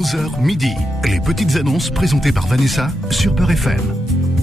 11h midi. Les petites annonces présentées par Vanessa sur Beurre FM.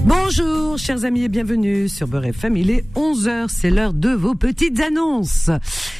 Bonjour, chers amis, et bienvenue sur Beurre FM. Il est 11h, c'est l'heure de vos petites annonces.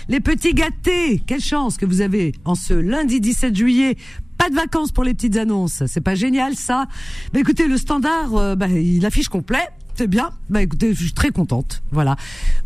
Les petits gâtés, quelle chance que vous avez en ce lundi 17 juillet. Pas de vacances pour les petites annonces, c'est pas génial ça? Mais écoutez, le standard, euh, bah, il affiche complet. C'est bien. Bah écoutez, je suis très contente. Voilà.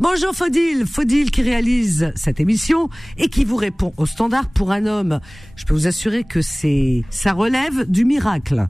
Bonjour Faudil, Faudil qui réalise cette émission et qui vous répond au standard pour un homme. Je peux vous assurer que c'est ça relève du miracle.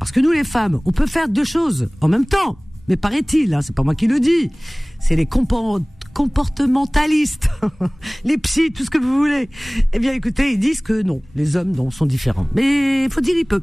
Parce que nous les femmes, on peut faire deux choses en même temps. Mais paraît-il, hein, c'est pas moi qui le dis. C'est les compor- comportementalistes, les psys, tout ce que vous voulez. Eh bien, écoutez, ils disent que non, les hommes non, sont différents. Mais faut dire, il peut.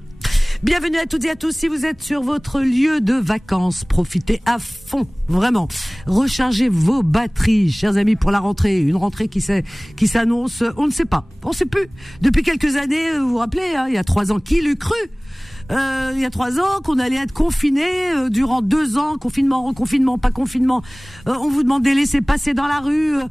Bienvenue à toutes et à tous. Si vous êtes sur votre lieu de vacances, profitez à fond, vraiment. Rechargez vos batteries, chers amis, pour la rentrée. Une rentrée qui qui s'annonce, on ne sait pas, on ne sait plus. Depuis quelques années, vous vous rappelez, hein, il y a trois ans, qui l'eût cru? Euh, il y a trois ans qu'on allait être confiné euh, durant deux ans, confinement, reconfinement, pas confinement. Euh, on vous demandait laisser passer dans la rue. euh,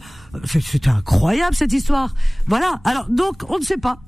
c'est- incroyable cette histoire. Voilà. Alors donc on ne sait pas.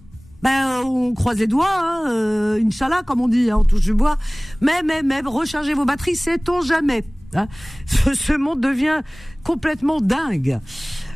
Ben, on croise les doigts, hein, euh, Inch'Allah, comme on dit, hein, on touche du bois. Mais, mais, mais, rechargez vos batteries, sait-on jamais. Hein. Ce, ce monde devient complètement dingue.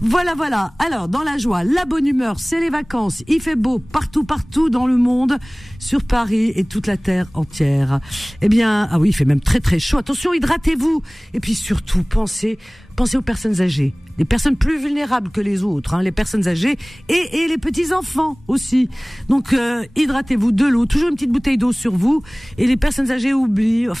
Voilà, voilà. Alors, dans la joie, la bonne humeur, c'est les vacances. Il fait beau partout, partout dans le monde, sur Paris et toute la terre entière. Eh bien, ah oui, il fait même très, très chaud. Attention, hydratez-vous. Et puis surtout, pensez, pensez aux personnes âgées. Les personnes plus vulnérables que les autres, hein, les personnes âgées et, et les petits enfants aussi. Donc euh, hydratez-vous de l'eau, toujours une petite bouteille d'eau sur vous. Et les personnes âgées oublient, enfin,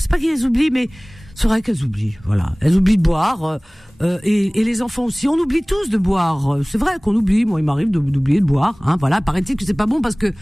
c'est pas qu'elles oublient, mais c'est vrai qu'elles oublient. Voilà, elles oublient de boire euh, euh, et, et les enfants aussi. On oublie tous de boire. C'est vrai qu'on oublie. Moi, il m'arrive d'oublier de boire. Hein, voilà, paraît-il que c'est pas bon parce que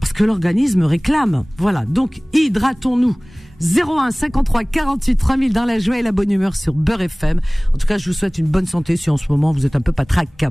parce que l'organisme réclame. Voilà, donc hydratons-nous. 01 53 48 3000 dans la joie et la bonne humeur sur Beurre FM. En tout cas, je vous souhaite une bonne santé si en ce moment vous êtes un peu patraque.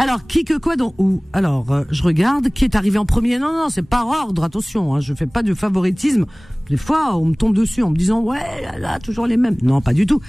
Alors, qui que quoi dans où? Alors, euh, je regarde qui est arrivé en premier? Non, non, c'est par ordre. Attention, hein, je fais pas de favoritisme. Des fois, on me tombe dessus en me disant ouais, là, là, toujours les mêmes. Non, pas du tout.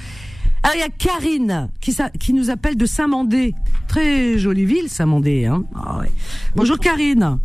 Alors, il y a Karine qui, nous appelle de Saint-Mandé. Très jolie ville, Saint-Mandé. Hein Ah ouais. Bonjour Karine.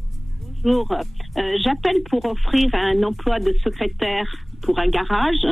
Bonjour. Euh, J'appelle pour offrir un emploi de secrétaire pour un garage,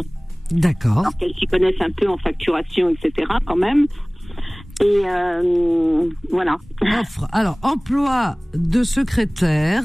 D'accord. alors qu'elle s'y connaissent un peu en facturation, etc. quand même. Et euh, voilà. Offre. Alors, emploi de secrétaire.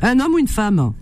Un homme ou une femme?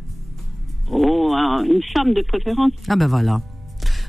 Oh, un- une femme de préférence. Ah ben voilà.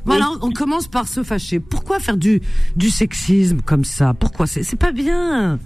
Voilà, on commence par se fâcher. Pourquoi faire du, du sexisme comme ça? Pourquoi C'est c'est pas bien.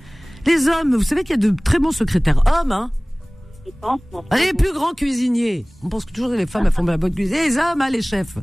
Les hommes, vous savez qu'il y a de très bons secrétaires hommes, hein? Je pense. Enfin, Les plus grands cuisiniers. On pense que toujours les femmes elles font de la bonne cuisine. Les hommes, hein, les chefs.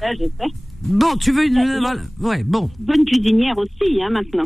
Ça, je sais. Bon, tu veux une... Ouais, bon. Bonne cuisinière aussi, hein, maintenant.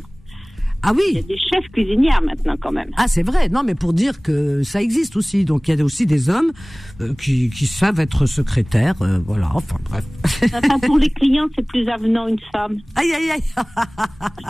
Ah Il y a oui des chefs cuisinières maintenant, quand même. Ah c'est vrai, non mais pour dire que ça existe aussi. Donc il y a aussi des hommes euh, qui, qui savent être secrétaires, euh, voilà, enfin bref. Enfin, pour les clients, c'est plus avenant une femme. Aïe aïe aïe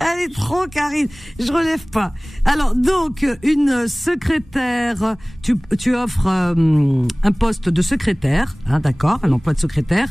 Elle est trop Karine, je relève pas. Alors donc une secrétaire, tu, tu offres euh, un poste de secrétaire, hein, d'accord, un emploi de secrétaire.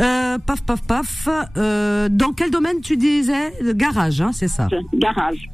Euh, paf paf paf. Euh, dans quel domaine tu disais? Le garage, hein, c'est ça. Garage.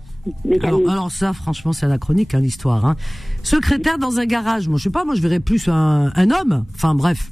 Alors, ça, franchement, c'est anachronique, hein, l'histoire. Hein. Secrétaire dans un garage, moi je sais pas, moi je verrais plus un, un homme. Enfin bref.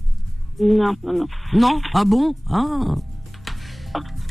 Non, non, non. Non? Ah bon? Ah.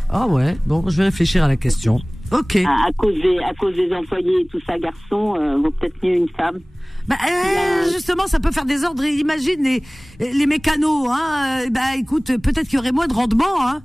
Ah ouais, bon, je vais réfléchir à la question. Ok. À, à cause des, à cause des employés et tout ça, garçon, euh, vaut peut-être mieux une femme. Bah, euh, justement, ça peut faire des ordres. Imagine les, les mécanos, hein. euh, Bah écoute, peut-être qu'il y aurait moins de rendement, hein.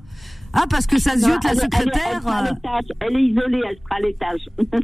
Ah, parce que ça ziote la Elle- elle- Elle, secrétaire. à euh. Elle est isolée, elle sera à l'étage.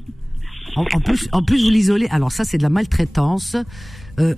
En, en plus, en plus, vous l'isolez. Alors ça, c'est de la maltraitance. Euh,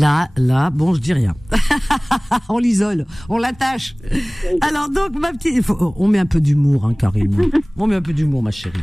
là, là, bon, je dis rien. on l'isole, on l'attache. Alors donc, ma petite, faut- on met un peu d'humour, hein, Karine. On met un peu d'humour, ma chérie.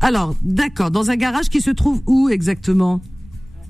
Alors, d'accord, dans un garage qui se trouve où exactement?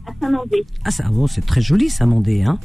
À Saint-Mandé. Ah, ça, bon, c'est très joli, ça, Mandé, hein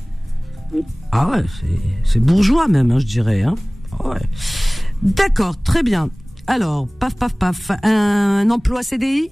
Oui. Ah ouais, c'est- bourgeois même, hein, je dirais, hein Ah ouais. D'accord, très bien. Alors, paf, paf, paf, un emploi CDI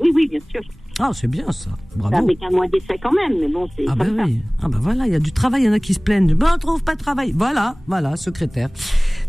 Oui, oui, bien sûr. Ah, c'est bien ça. Bravo. Avec un mois d'essai quand même, mais bon, c'est Ah ben oui. Ah ben voilà, il y a du travail, il y en a qui se plaignent. Ben on trouve pas de travail. Voilà, voilà, secrétaire.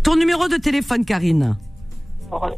Ton numéro de téléphone, Karine. ça. Alors,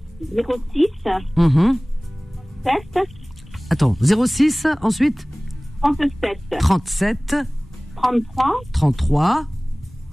06 Mhm. 7 Attends, 06, ensuite 37 37 33 33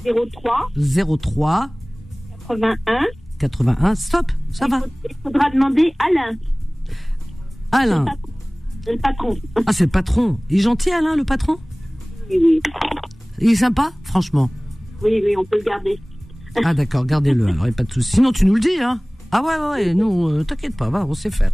03 03 81. 81. Stop, ça va. Il faudra demander Alain, Alain. Le patron. Ah, c'est le patron. Il est gentil, Alain, le patron Oui, oui, Il est sympa, franchement. oui, oui, on peut le garder. Ah, d'accord, gardez-le, alors, il n'y a pas de souci. Sinon, tu nous le dis, hein Ah, ouais, ouais, ouais, nous, euh, t'inquiète pas, va, on sait faire.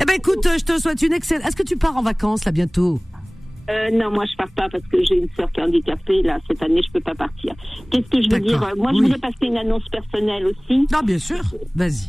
Eh ben, écoute, euh, je te souhaite une excellente. Est-ce que tu pars en vacances, là, bientôt? Euh, non, moi je pars pas parce que j'ai une sœur qui est handicapée. Là, cette année, je peux pas partir. Qu'est-ce que je veux dire? Moi, je oui. voulais passer une annonce personnelle aussi. Non, bien sûr. Vas-y.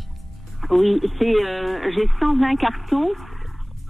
Oui, c'est euh, j'ai 120 cartons.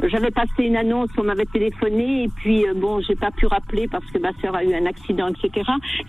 J'avais passé une annonce, on m'avait téléphoné et puis euh, bon, j'ai pas pu rappeler parce que ma sœur a eu un accident, etc.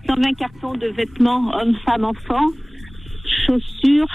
120 cartons de vêtements hommes, femmes, enfants, chaussures,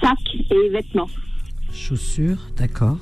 sacs et vêtements. Chaussures, d'accord.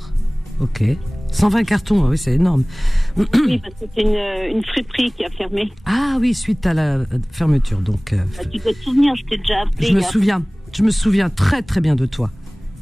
Ok. 120 cartons, ah oui, c'est énorme. oui, parce que c'est une, une friperie qui a fermé. Ah oui, suite à la euh, fermeture, donc. euh, Bah, tu dois te souvenir, je t'ai déjà appelé. je me a- souviens. Je me souviens très très bien de toi.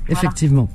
Effectivement.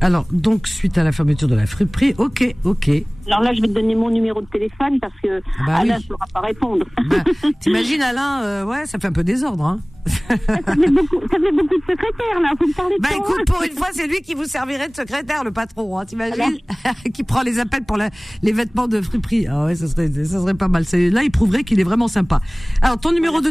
Alors, donc, suite à la fermeture de la friperie, ok, ok. Alors là, je vais te donner mon numéro de téléphone parce que Ah bah Alain oui. ne saura pas répondre. Bah, T'imagines, Alain, euh, ouais, ça fait un peu désordre, hein. ça, fait beaucoup, ça fait beaucoup de secrétaires là, vous me parlez de Bah écoute, pour une fois, c'est lui qui vous servirait de secrétaire, le patron, hein, t'imagines Qui prend les appels pour la- les vêtements de friperie. Ah ouais, ça serait, ça serait pas mal. Là, il prouverait qu'il est vraiment sympa. Alors, ton numéro de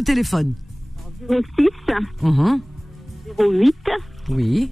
téléphone 06 Mhm. 08 Oui.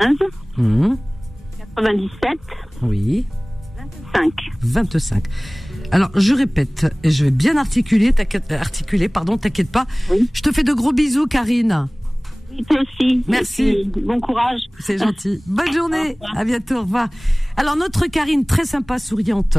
15 Mhm. 97 Oui. 5. 25. Alors, je répète, et je vais bien articuler, euh, articuler, pardon, t'inquiète pas. Oui. Je te fais de gros bisous, Karine. Oui, toi aussi. Merci. Puis, bon courage. C'est gentil. Bonne journée. À bientôt. Au revoir. Alors, notre Karine, très sympa, souriante.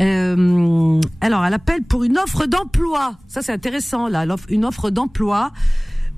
Euh, alors, elle appelle pour une offre d'emploi. Ça, c'est intéressant, là. Une offre d'emploi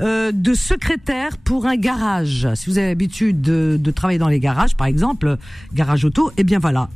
euh, de secrétaire pour un garage. Si vous avez l'habitude de, de travailler dans les garages, par exemple, garage auto, eh bien voilà.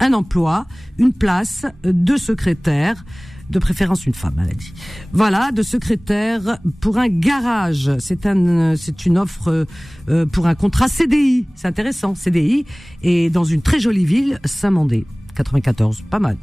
Un emploi, une place de secrétaire, de préférence une femme, elle a dit. Voilà, de secrétaire pour un garage. C'est un, c'est une offre euh, pour un contrat CDI. C'est intéressant, CDI, et dans une très jolie ville, Saint-Mandé. 94, pas mal.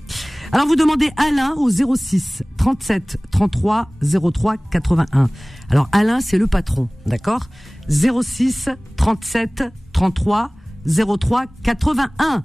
Alors vous demandez Alain au 06 37 33 03 81. Alors Alain c'est le patron, d'accord? 06 37 33 03 81.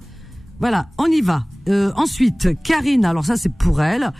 Voilà, on y va. Euh, ensuite, Karine, alors ça c'est pour elle.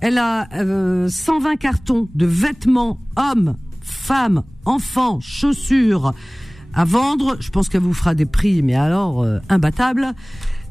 Elle a euh, 120 cartons de vêtements hommes, femmes, enfants, chaussures à vendre. Je pense qu'elle vous fera des prix, mais alors euh, imbattables.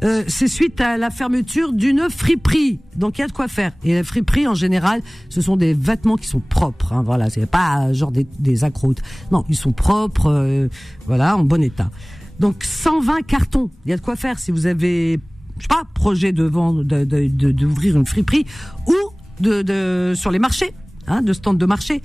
Euh, c'est suite à la fermeture d'une friperie. Donc il y a de quoi faire. Et la friperie, en général, ce sont des vêtements qui sont propres. Hein, voilà, c'est pas euh, genre des, des accroutes. Non, ils sont propres, euh, voilà, en bon état. Donc 120 cartons. Il y a de quoi faire si vous avez, je sais pas, projet de vendre, d'ouvrir une friperie ou de, de sur les marchés, hein, de stand de marché.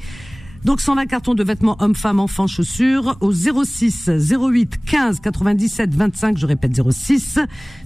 Donc 120 cartons de vêtements hommes, femmes, enfants, chaussures au 06 08 15 97 25, je répète 06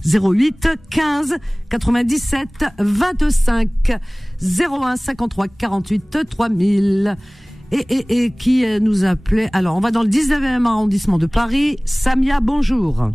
08 15 97 25 01 53 48 3000. Et, et, et qui euh, nous appelait? Alors, on va dans le 19e arrondissement de Paris. Samia, bonjour.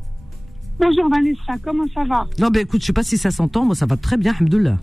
Bonjour Vanessa, comment ça va? Non, ben écoute, je sais pas si ça s'entend, moi ça va très bien, Alhamdoulilah.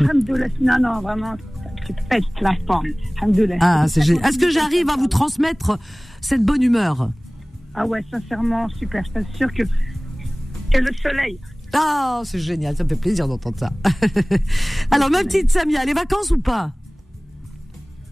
Alhamdoulilah, non, non, vraiment, tu pètes la forme. Alhamdoulilah. Ah, c'est génial. Est-ce que j'arrive à vous transmettre cette bonne humeur? Ah ouais, sincèrement, super. Je t'assure que c'est le soleil. Ah, c'est génial, ça me fait plaisir d'entendre ça. Alors, ma petite Samia, les vacances ou pas?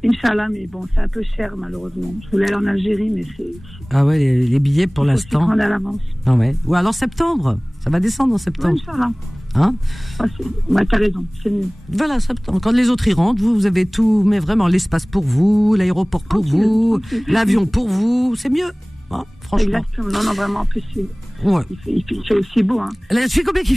Inch'Allah, mais bon, c'est un peu cher, malheureusement. Je voulais aller en Algérie, mais c'est. Ah ouais, les, les billets pour l'instant. à l'avance. Ah ouais. Ou alors septembre. Ça va descendre en Ouais, septembre. Inch'Allah. Hein c'est- ouais, t'as raison, c'est mieux. voilà, septembre. Quand les autres y rentrent, vous, vous avez tout, mais vraiment l'espace pour vous, l'aéroport pour Tranquille, vous, l'avion pour vous. C'est mieux. Hein, franchement. Exactement. Non, non, vraiment, en plus, c'est- Ouais. il fait, il fait- il fait aussi beau. Hein. Là, tu sais combien qu'il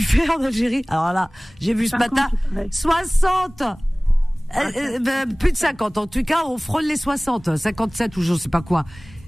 fait en Algérie? Alors là, j'ai vu ce 50, matin il paraît. 60 Euh, euh, ben, plus de 50. En tout cas, on frôle les 60, 57 ou je sais pas quoi.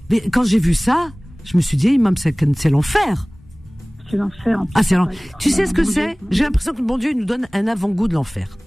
Mais quand j'ai vu ça, je me suis dit, Imam, c'est c'est l'enfer. C'est l'enfer. en. Ah, c'est l'enfer. Tu sais ce que c'est. J'ai l'impression que le bon Dieu nous donne un avant-goût de l'enfer.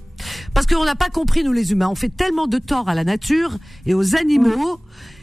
Parce qu'on n'a pas compris, nous les humains. On fait tellement de tort à la nature et aux animaux.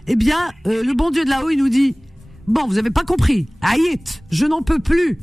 Eh bien, euh, le bon Dieu de là-haut, il nous dit, bon, vous avez pas compris. Aïe, je n'en peux plus.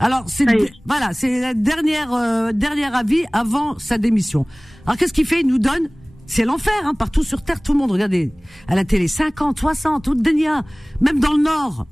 Alors c'est voilà, c'est la dernière euh, dernier avis avant sa démission. Alors qu'est-ce qu'il fait? Il nous donne c'est l'enfer hein, partout sur terre tout le monde regardez à la télé 50, 60, tout Denia, même dans le nord.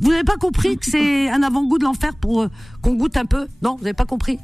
Vous n'avez pas compris que c'est un avant-goût de l'enfer pour euh, qu'on goûte un peu? Non, vous n'avez pas compris?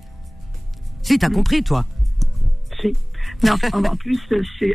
Si, t'as compris toi. Si. Non, en en plus, euh, c'est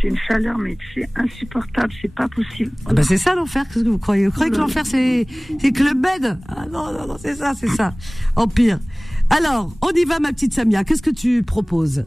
c'est une chaleur, mais c'est insupportable, c'est pas possible. Ah bah, c'est ça l'enfer, qu'est-ce que vous croyez? Vous croyez que l'enfer c'est c'est Club Med Ah non, non, non, c'est ça, c'est ça. Empire. Alors, on y va ma petite Samia, qu'est-ce que tu proposes?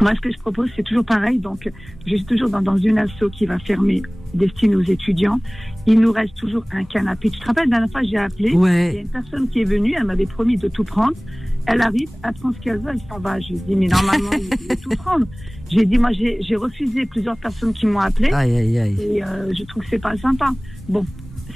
Moi, ce que je propose, c'est toujours pareil. Donc, je suis toujours dans, dans une asso qui va fermer, destinée aux étudiants. Il nous reste toujours un canapé. Tu te rappelles, la dernière fois, j'ai appelé. Il y a une personne qui est venue, elle m'avait promis de tout prendre. Elle arrive, elle prend ce qu'elle veut, elle s'en va. Je lui dis, mais normalement, il faut tout prendre. J'ai dit, moi, j'ai refusé plusieurs personnes qui m'ont appelé. Aïe aïe aïe. Et euh, je trouve que c'est pas sympa. Bon,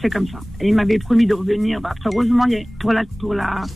c'est comme ça. Et il m'avait promis de revenir. Bah, après, heureusement, pour la, pour la,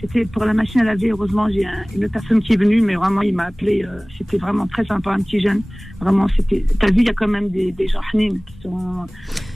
c'était pour la machine à laver. Heureusement, j'ai un- une personne qui est venue, mais vraiment, il m'a appelé. euh, c'était vraiment très sympa, un petit jeune. Vraiment, c'était. T'as vu, il y a quand même des, des gens qui sont.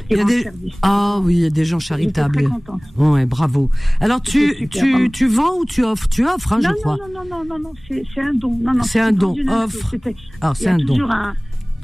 Qui Il y a des- service. Ah oui, il y a des gens charitables. très contente. Ouais, bravo. Alors tu super, tu, vraiment. tu vends ou tu offres? Tu offres, hein, non, je crois. non, non, non, non, non, c'est c'est un don. Non, non, C'est un don. Offre. Alors Il c'est un don. un, un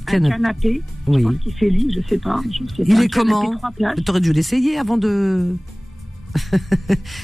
Cana- canapé. Oui. Qu'il fait lit, je sais pas. Je sais Il pas. est Un comment? places. T'aurais dû l'essayer avant de.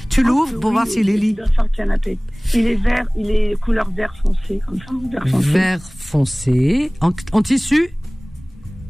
Tu l'ouvres pour Oui, voir s'il est lit. canapé. Il est vert, il est couleur vert foncé, comme ça, vert foncé. Vert foncé, en, en tissu,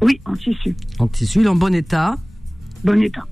Oui, en tissu. en tissu, il est en bon état? Bon état.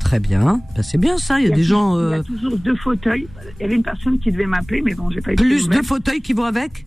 Très bien. Ben, c'est bien ça. Il y a des gens Il y euh, a toujours deux fauteuils. Il y avait une personne qui devait m'appeler, mais bon, j'ai pas eu plus nouvelles. de fauteuils qui vont avec?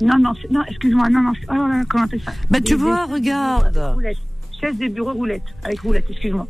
Non, non, non, excuse-moi, non, non, oh là comment on appelle ça? Bah, tu Des- vois, des- regarde. des roulettes. Chaise des bureaux roulettes, avec roulette, excuse-moi.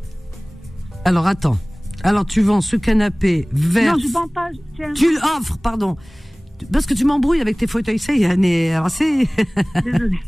Alors attends. Alors tu vends ce canapé vert. Non, je vends pas, un... Tu l'offres, pardon. Parce que tu m'embrouilles avec tes fauteuils, c'est- Désolée.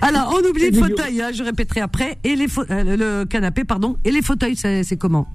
Alors, on oublie le fauteuil, hein, je répéterai après. Et les euh, le canapé, pardon. Et les fauteuils, c'est comment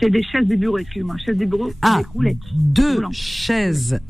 C'est des chaises de bureau, excuse-moi, chaises de bureau Ah, avec roulette. deux chaises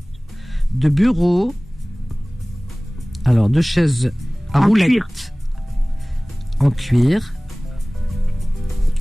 de bureau. Alors, deux chaises à En roulette. cuir. En cuir.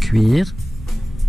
Cuir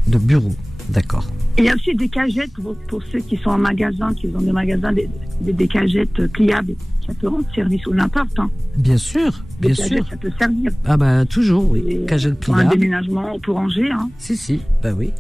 de bureau. D'accord. Il y a aussi des cagettes pour, pour ceux qui sont en magasin, qui ont des magasins, des, des, des cagettes euh, pliables. Ça peut rendre service ou n'importe. Hein. Bien sûr, Des bien cagettes, sûr. ça peut servir. Ah bah toujours, oui. Et, euh, Cagette Pour un déménagement ou pour ranger. Hein. Si, si, bah oui.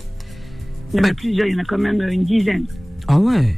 Il y en Bah- a plusieurs, il y en a quand même une dizaine. Ah ouais.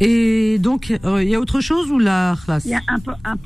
Et donc, euh, il y a autre chose ou la classe Il y a un, un,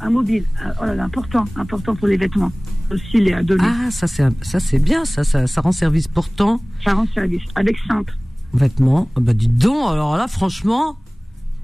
un mobile, un- oh là là, important, important pour les vêtements. Aussi, les donner. Ah, ça c'est un- ça c'est bien, ça, ça ça rend service portant. Ça rend service. Avec cintre. Vêtements. Ah Bah dis donc, alors là franchement,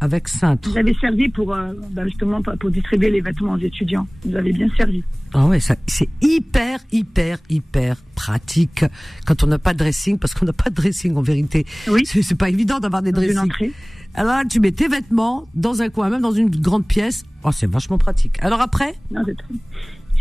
avec cintre. Vous avez servi pour, euh, bah, justement, pour distribuer les vêtements aux étudiants. Vous avez bien servi. Ah ouais, c'est hyper hyper hyper pratique quand on n'a pas de dressing parce qu'on n'a pas de dressing en vérité. Oui. C'est pas évident d'avoir des Dans dressings. Alors là, tu mets tes vêtements dans un coin, même dans une grande pièce. Oh, c'est vachement pratique. Alors après? Non, c'est très-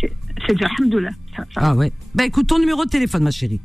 c'est- C'est du alhamdoulilah. Ah ouais. Bah écoute ton numéro de téléphone ma chérie.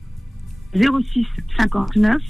06 59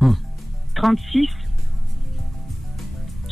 Hum. 36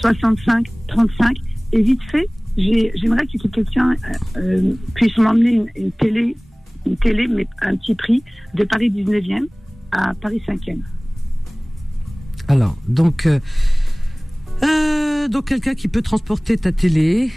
65 35 et vite fait j'ai- j'aimerais que quelqu'un euh, euh, puisse m'emmener une, une télé une télé mais à un petit prix de Paris 19e à Paris 5e Alors, donc, euh, euh, donc quelqu'un qui peut transporter ta télé.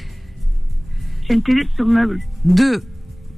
C'est une télé sur meuble. De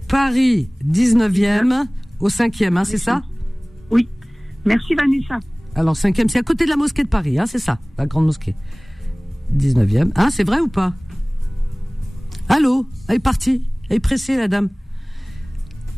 Paris 19e au 5e, hein, c'est ça? Oui. Merci Vanessa. Alors 5e, c'est à côté de la mosquée de Paris, hein, c'est ça, la grande mosquée. 19e. Hein, c'est vrai ou pas? Allô Elle est partie. Elle est pressée, la dame.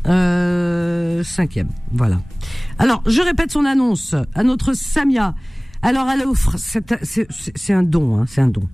Euh, cinquième, voilà. Alors, je répète son annonce à notre Samia. Alors, elle offre, c'est un don, hein, c'est un don.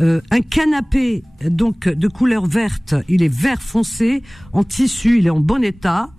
Euh, un canapé donc de couleur verte, il est vert foncé, en tissu, il est en bon état.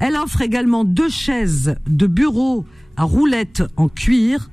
Elle offre également deux chaises de bureau à roulettes en cuir.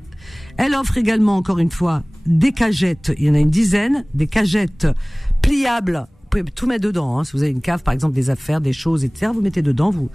Elle offre également, encore une fois, des cagettes. Il y en a une dizaine, des cagettes pliables. Vous pouvez tout mettre dedans. hein. Si vous avez une cave, par exemple, des affaires, des choses, etc., vous mettez dedans. Vous,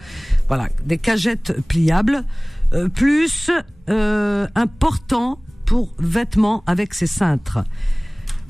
voilà, des cagettes pliables, euh, plus euh, un portant pour vêtements avec ses cintres.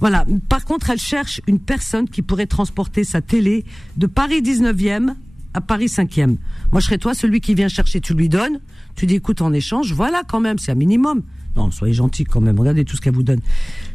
Voilà. Par contre, elle cherche une personne qui pourrait transporter sa télé de Paris 19e à Paris 5e. Moi, je serais toi, celui qui vient chercher, tu lui donnes, tu dis, écoute, en échange, voilà quand même, c'est un minimum. Non, soyez gentil quand même, regardez tout ce qu'elle vous donne.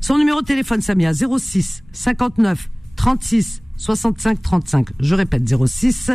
Son numéro de téléphone, Samia, 06 59 36 65 35. Je répète, 06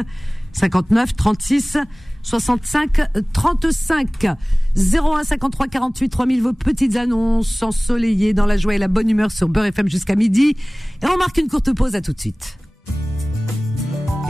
59 36 65 35 01 53 48 3000 vos petites annonces ensoleillées dans la joie et la bonne humeur sur Beurre FM jusqu'à midi et on marque une courte pause à tout de suite.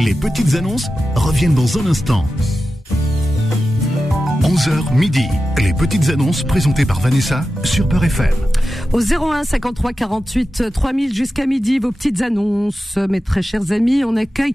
Les petites annonces reviennent dans un instant. 11h midi. Les petites annonces présentées par Vanessa sur Beurre FM. Au 01 53 48 3000 jusqu'à midi, vos petites annonces. Mes très chers amis, on accueille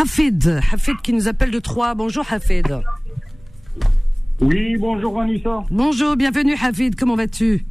Hafid. Hafid qui nous appelle de Troyes. Bonjour Hafid. Oui, bonjour Vanessa. Bonjour, bienvenue Hafid. Comment vas-tu?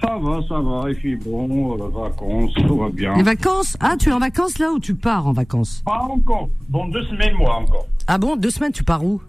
Ça va, ça va. Et puis bon, euh, vacances, tout va bien. Les vacances? Ah, tu es en vacances là ou tu pars en vacances? Pas encore. Bon, deux semaines, moi, encore. Ah bon, deux semaines, tu pars où?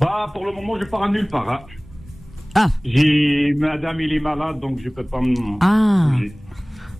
Bah, pour le moment, je pars à nulle part. hein. Ah, J'ai... Madame, il est malade, donc je peux pas me... ah.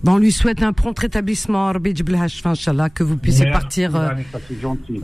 Bon, on lui souhaite un prompt rétablissement, que vous puissiez partir euh, Vanessa,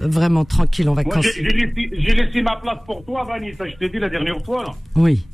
vraiment tranquille en vacances. j'ai laissé, ma place pour toi, Vanessa, je t'ai dit la dernière fois. Là. Oui.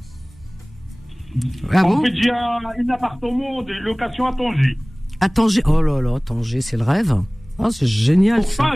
Ah en bon fait, j'ai un, un appartement de location à Tanger. À Tanger. Oh là là, Tanger, c'est le rêve. Oh, c'est génial Pour ça.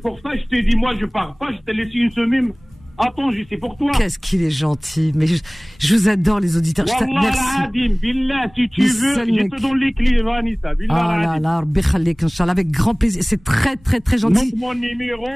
pour ça, je t'ai dit, moi, je pars pas, je t'ai laissé une semaine à Tanger, c'est pour toi. Qu'est-ce qu'il est gentil. Mais je, je vous adore, les auditeurs. Je Merci. al-Adim, Billah, si tu veux, je te donne les clés, Vanessa. Billah Ah là là, avec grand plaisir. C'est très, très, très gentil. Note mon numéro.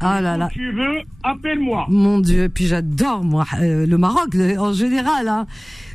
Ah là Si là. tu veux, appelle-moi. Mon Dieu, puis j'adore moi euh, le Maroc euh, en général, hein.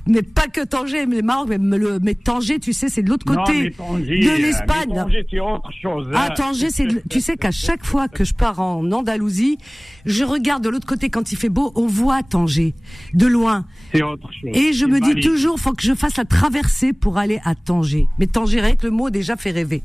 mais pas que Tanger, mais le Maroc, mais, le, mais Tanger, tu sais, c'est de l'autre côté mais Tanger, de euh, l'Espagne. mais Tanger, c'est autre chose. Ah, hein. Tanger, c'est, de- tu sais qu'à chaque fois que je pars en Andalousie, je regarde de l'autre côté quand il fait beau, on voit Tanger de loin, C'est autre chose. et je C'est me dis toujours, faut que je fasse la traversée pour aller à Tanger. Mais Tanger, rien que le mot déjà fait rêver.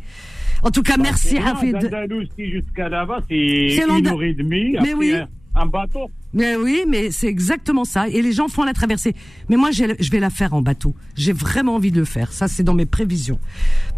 En tout cas, merci C'est loin Hafid. jusqu'à là-bas, c'est une heure et demie. Mais oui. Un, un bateau. Mais oui, mais c'est exactement ça. Et les gens font la traversée. Mais moi, je vais la faire en bateau. J'ai vraiment envie de le faire. Ça, c'est dans mes prévisions.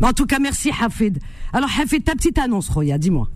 Mais en tout cas, merci Hafid. Alors, Hafid, ta petite annonce, Roya, dis-moi.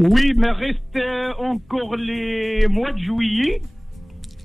Oui, mais reste euh, encore les mois de juillet.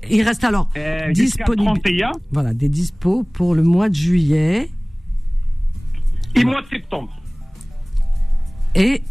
Il reste alors Euh, disponible. 31 Voilà, des dispos pour le mois de juillet et mois de septembre. Et,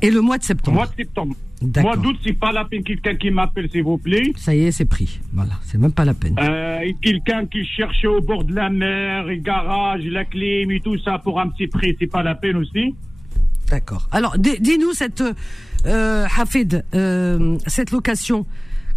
et le mois de septembre. Mois de septembre. D'accord. Mois d'août, c'est pas la peine quelqu'un qui m'appelle, s'il vous plaît. Ça y est, c'est pris. Voilà, c'est même pas la peine. Euh, quelqu'un qui cherche au bord de la mer, et garage, la clim et tout ça pour un petit prix, c'est pas la peine aussi. D'accord. Alors, di- dis-nous cette euh, Hafid, euh, cette location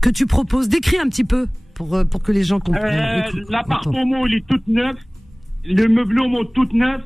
que tu proposes. Décris un petit peu pour pour que les gens comprennent. L'appartement, il est tout neuf. Le meublement, tout neuf.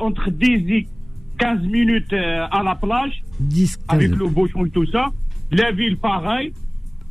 Entre 10 et 15 minutes euh, à la plage, 10, 15. avec le bouchon et tout ça. La ville, pareil.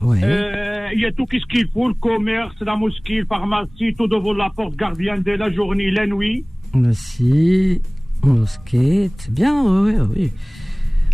Ouais. Euh, Il y a tout ce qu'il faut, le commerce, la mosquée, la pharmacie, tout devant la porte, gardien de la journée, la nuit. Aussi, mosquée, c'est bien, oui, oui, oui.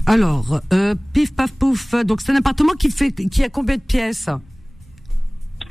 Alors, euh, pif paf pouf. Donc c'est un appartement qui fait, qui a combien de pièces?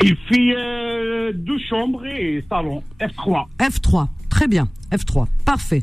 Il fait euh, deux chambres et salon, F3. F3. Très bien, F3. Parfait.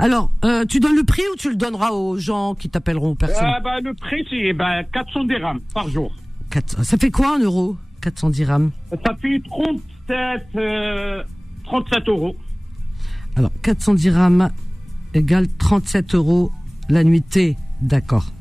Alors, euh, tu donnes le prix ou tu le donneras aux gens qui t'appelleront personne Euh, bah, le prix, c'est bah, 400 dirhams par jour. Quatre- Ça fait quoi en euros 410 dirhams. Ça fait 37, euh, 37 euros. Alors, 410 dirhams égale 37 euros la nuitée. D'accord.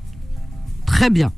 Très bien.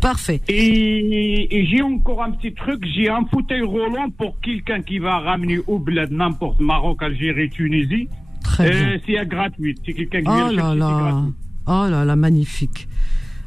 Parfait. Et, et j'ai encore un petit truc, j'ai un fauteuil roulant pour quelqu'un qui va ramener au bled n'importe Maroc, Algérie, Tunisie. Très bien. C'est à gratuite. C'est quelqu'un qui Oh là là. Oh là là, magnifique.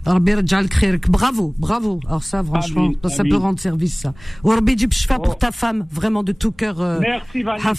Bravo, bravo. Alors ça, franchement, amin, ça amin. peut rendre service, ça. Orbi Djibshfa pour ta femme, vraiment de tout cœur. Euh, Merci, Valida.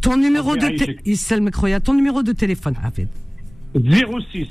Ton numéro de téléphone. Ton numéro de téléphone, Hafid. 06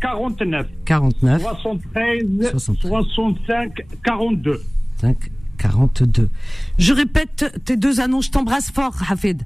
49 49 73. 65 42. 5, 42. Je répète tes deux annonces. Je t'embrasse fort, Hafid.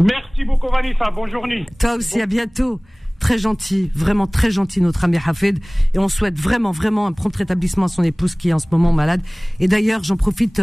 Merci beaucoup, Vanessa. Bonne journée. toi aussi à bientôt très gentil, vraiment très gentil notre ami Hafed et on souhaite vraiment vraiment un prompt rétablissement à son épouse qui est en ce moment malade. Et d'ailleurs, j'en profite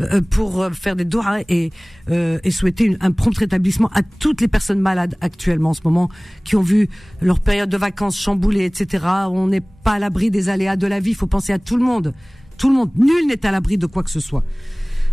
euh, pour euh, faire des doigts et euh, et souhaiter un prompt rétablissement à toutes les personnes malades actuellement en ce moment qui ont vu leur période de vacances chamboulée, etc. On n'est pas à l'abri des aléas de la vie. Il faut penser à tout le monde, tout le monde. Nul n'est à l'abri de quoi que ce soit.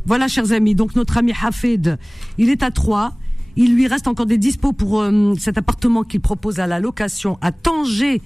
Voilà, chers amis. Donc notre ami Hafed, il est à Troyes. Il lui reste encore des dispos pour euh, cet appartement qu'il propose à la location à Tanger.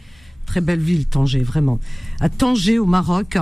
Très belle ville, Tanger, vraiment. À Tanger, au Maroc.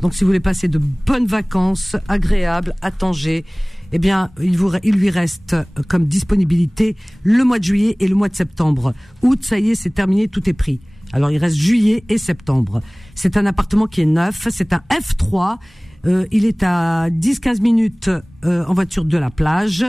Donc, si vous voulez passer de bonnes vacances agréables à Tanger, eh bien, il, lui reste euh, comme disponibilité le mois de juillet et le mois de septembre. Août, ça y est, c'est terminé, tout est pris. Alors, il reste juillet et septembre. C'est un appartement qui est neuf, c'est un F3. Euh, il est à 10-15 minutes en voiture de la plage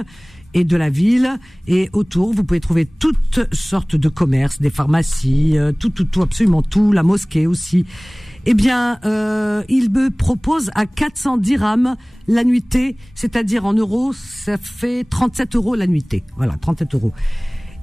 et de la ville. Et autour, vous pouvez trouver toutes sortes de commerces, des pharmacies, euh, tout, tout, tout, absolument tout, la mosquée aussi. Eh bien, euh, il me propose à 400 dirhams la nuitée, c'est-à-dire en euros, ça fait 37 euros la nuitée. Voilà, 37 euros.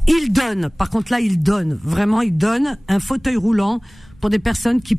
Il donne, par contre là, il donne, vraiment, il donne un fauteuil roulant pour des personnes qui,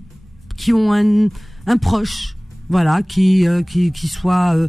qui ont un, un proche, voilà, qui, euh, qui, qui soit... Euh,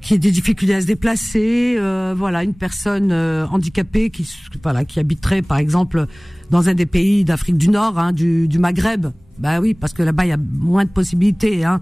qui a des difficultés à se déplacer, euh, voilà, une personne euh, handicapée qui voilà qui habiterait par exemple dans un des pays d'Afrique du Nord, hein, du, du Maghreb. Bah oui, parce que là-bas il y a moins de possibilités. Hein.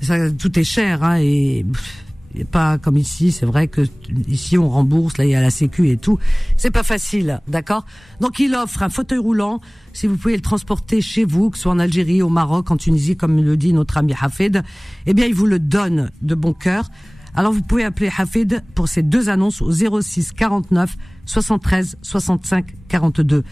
Ça, tout est cher hein, et pff, pas comme ici. C'est vrai que ici on rembourse, là il y a la Sécu et tout. C'est pas facile, d'accord? Donc il offre un fauteuil roulant. Si vous pouvez le transporter chez vous, que ce soit en Algérie, au Maroc, en Tunisie, comme le dit notre ami Hafed, eh bien il vous le donne de bon cœur. Alors vous pouvez appeler Hafid pour ces deux annonces au 06 49 73 65 42.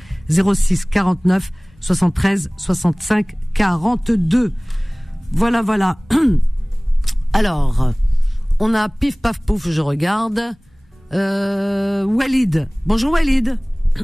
06 49 73 65 42. Voilà, voilà. Alors, on a pif paf pouf, je regarde. Euh, Walid. Bonjour Walid.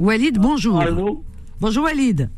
Walid, bonjour. Allô Bonjour Walid.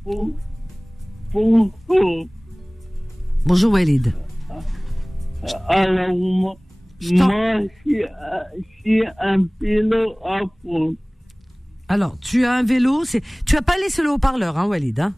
Bonjour. Bonjour Walid. Alors, moi, j'ai j'ai un vélo à fond. Alors, tu as un vélo, c'est tu as pas laissé le haut-parleur hein Walid hein?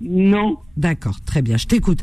Non, D'accord, très bien, je t'écoute.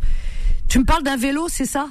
Tu me parles d'un vélo, c'est ça?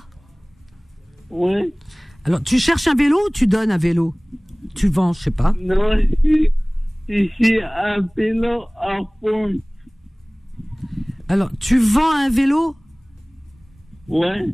Oui, Alors, tu cherches un vélo ou tu donnes un vélo? Tu vends, je sais pas. non, j'ai un vélo à fond. Alors, tu vends un vélo? Ouais,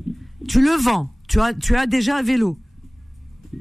Tu le vends. Tu as, tu as déjà un vélo.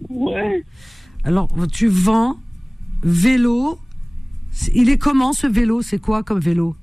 ouais, Alors, tu vends vélo. Il est comment ce vélo? C'est quoi comme vélo?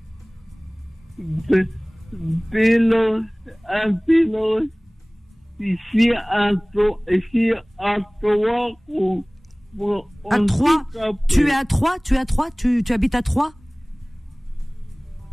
Vé- vélo, un vélo, ici trois, ici à trois ou ou- À qu'après- Tu es à Troyes Tu es à Troyes tu, tu habites à Troyes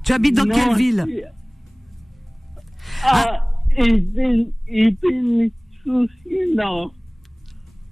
Tu habites dans Non, quelle ville? Ah,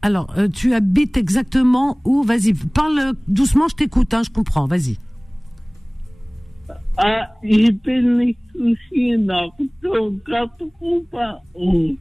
Alors, euh, tu habites exactement où? Vas-y, parle doucement, je t'écoute, hein, je comprends, vas-y. Ah, il bin souci, non. Donc, 91.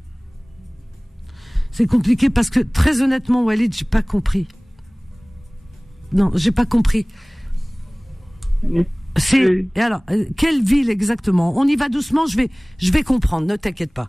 C'est compliqué parce que très honnêtement, Walid, j'ai pas compris. Non, j'ai pas compris. C'est et alors euh, quelle ville exactement? On y va doucement, je vais je vais comprendre, ne t'inquiète pas.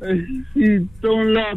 C'est dans la,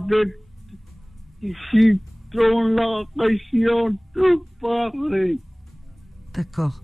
c'est dans la région de Paris. D'accord.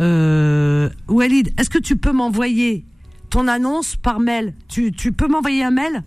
Euh, Walid, est-ce que tu peux m'envoyer ton annonce par mail? Tu tu peux m'envoyer un mail?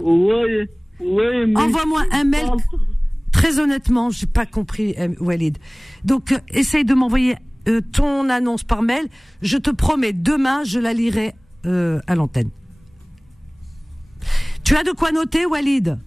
Oui, oui, mais Envoie-moi un mail. Très honnêtement, j'ai pas compris, euh, Walid. Donc, euh, essaye de m'envoyer euh, ton annonce par mail. Je te promets, demain, je la lirai euh, à l'antenne. Tu as de quoi noter, Walid?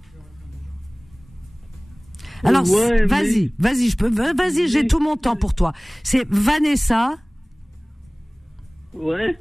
Alors, Ouais, mais- vas-y, vas-y, je peux, vas-y, j'ai tout mon temps pour toi. C'est Vanessa, Ouais,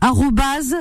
arrobase,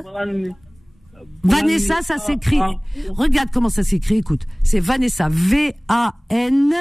Vanessa, ça s'écrit. Ah, Regarde comment ça s'écrit, écoute. C'est Vanessa. V-A-N-E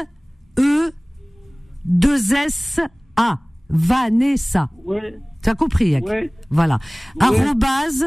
2-S-A. Vanessa. Ouais, Tu as compris, ouais, Voilà. Arrobase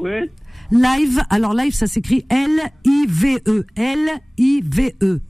ouais, Live, alors live, ça s'écrit L-I-V-E. L-I-V-E.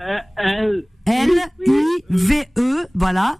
Euh, euh, L-I-V-E, voilà.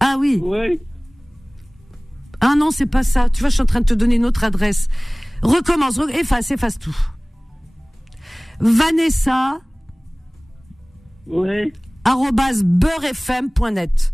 Ah oui. oui. Ah non, c'est pas ça. Tu vois, je suis en train de te donner une autre adresse. Recommence, re- efface, efface tout. Vanessa, Oui. beurrefm.net.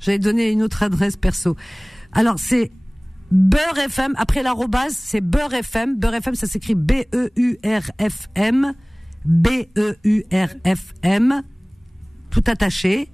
J'avais donné une autre adresse perso. Alors, c'est beurrefm, après l'arrobase, c'est beurrefm. Beurrefm, ça s'écrit B-E-U-R-F-M. B-E-U-R-F-M. Tout attaché.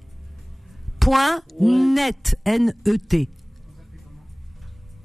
Point net, N-E-T.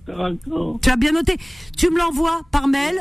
D'accord. Tu as bien noté. Tu me l'envoies par mail.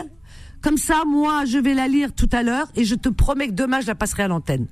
Comme ça, moi, je vais la lire tout à l'heure et je te promets que demain, je la passerai à l'antenne.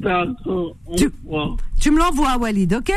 D'accord. Tu- me l'envoies, Walid, ok?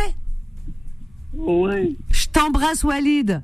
Oui. Je t'embrasse, Walid.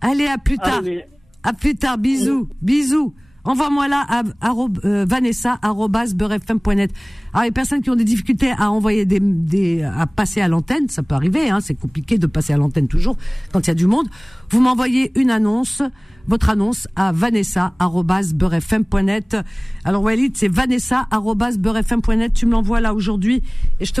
Allez, à plus tard. Allez. À plus tard. Bisous. Bisous. Envoie-moi là à, arrob- euh, vanessa arobase beurrefm.net. Alors les personnes qui ont des difficultés à envoyer des, des à passer à l'antenne, ça peut arriver, hein, c'est compliqué de passer à l'antenne toujours quand il y a du monde. Vous m'envoyez une annonce, votre annonce à vanessa arobase beurrefm.net. Alors Walid, c'est vanessa arobase beurrefm.net. Tu me l'envoies là aujourd'hui et je te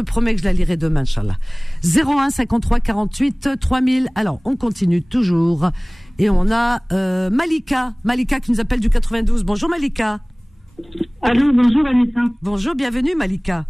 promets que je la lirai demain, Inch'Allah. 01 53 48 3000. Alors on continue toujours. Et on a euh, Malika, Malika qui nous appelle du 92. Bonjour Malika. Allô, bonjour Vanessa. Bonjour, bienvenue Malika.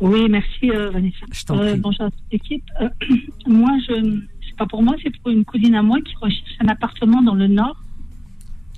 Oui, merci euh, Vanessa. Je t'en prie. bonjour à toute l'équipe. Euh, moi, je, c'est pas pour moi, c'est pour une cousine à moi qui recherche un appartement dans le Nord.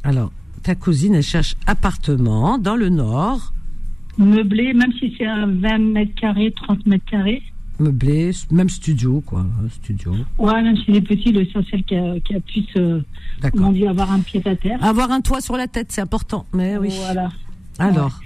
Alors, ta cousine, elle cherche appartement dans le Nord, meublé, même si c'est un 20 mètres carrés, 30 mètres carrés. Meublé, même studio, quoi, studio. Ouais, même si c'est petit, l'essentiel qu'elle qu'elle puisse, euh, dire, avoir un pied à terre. Avoir un toit sur la tête, c'est important. Mais oui. Voilà. Alors,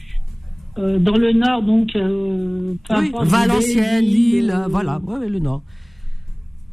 Euh, dans le Nord, donc, euh, oui, Valenciennes, Lille, euh, voilà, ouais, le Nord.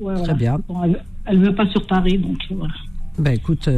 ouais, Très voilà. bien. Bon, elle, elle veut pas sur Paris, donc voilà. Ben écoute,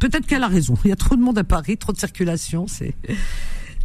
peut-être qu'elle a raison. Il y a trop de monde à Paris, trop de circulation, c'est.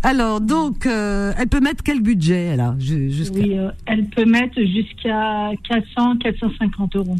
Alors donc, euh, elle peut mettre quel budget elle a ju- jusqu'à Oui, euh, elle peut mettre jusqu'à 400, 450 euros.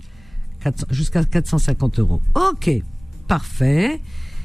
400 jusqu'à 450 euros. Ok, parfait.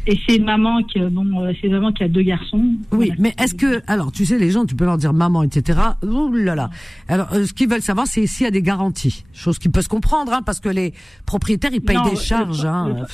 Et c'est une maman qui, euh, bon, euh, c'est une maman qui a deux garçons. Oui, Voilà. mais est-ce que, alors, tu sais, les gens, tu peux leur dire maman, etc. Ouh là là. Alors, euh, ce qu'ils veulent savoir, c'est s'il y a des garanties. Chose qui peut se comprendre, hein, parce que les propriétaires, ils payent Non, des charges. le- hein. le-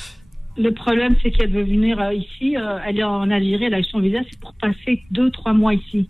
Le problème, c'est qu'elle veut venir euh, ici. euh, elle est en Algérie, elle a eu son visa, c'est pour passer deux, trois mois ici.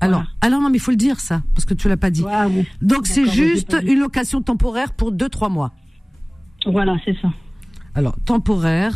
Alors, Voilà. alors non, mais il faut le dire ça, parce que tu l'as pas dit. Oui. Donc, c'est juste une location temporaire pour deux, trois mois. Voilà, c'est ça. Alors, temporaire.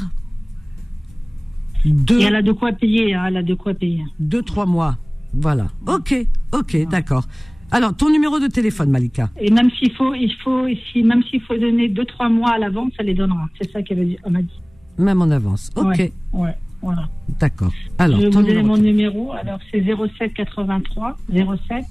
Deux, Et elle a de quoi payer, hein, elle a de quoi payer. deux, trois mois. Voilà. Ok, ok, d'accord. Alors, ton numéro de téléphone, Malika. Et même s'il faut, il faut, si, même s'il faut donner deux, trois mois à l'avance, ça les donnera. C'est ça qu'elle m'a dit. Même en avance. Ok, Ouais, ouais, voilà. d'accord. Alors, Je vais ton vous donner numéro. mon numéro. Alors, c'est 07 83 07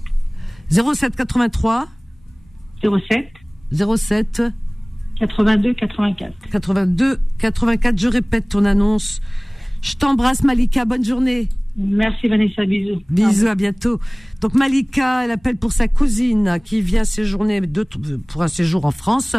07 83 07 07 82 84. 82 84. Je répète ton annonce. Je t'embrasse, Malika. Bonne journée. Merci Vanessa, bisous. Bisous, à bientôt. Donc Malika, elle appelle pour sa cousine qui vient séjourner pour un séjour en France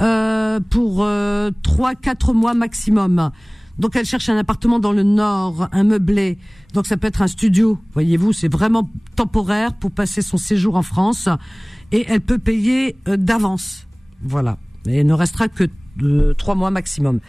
euh, pour euh, trois, quatre mois maximum. Donc elle cherche un appartement dans le nord, un meublé. Donc ça peut être un studio, voyez-vous, c'est vraiment temporaire pour passer son séjour en France et elle peut payer euh, d'avance. Voilà. Et il ne restera que euh, trois mois maximum.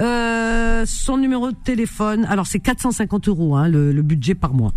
Euh, son numéro de téléphone, alors c'est 450 euros hein, le, budget par mois.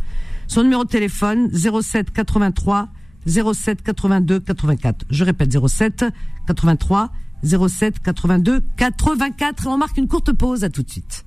Son numéro de téléphone 07 83 07 82 84. Je répète 07 83 07 82 84. Et on marque une courte pause. À tout de suite.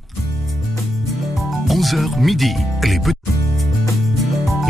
11h midi. Les,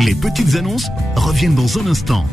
les petites annonces reviennent dans un instant.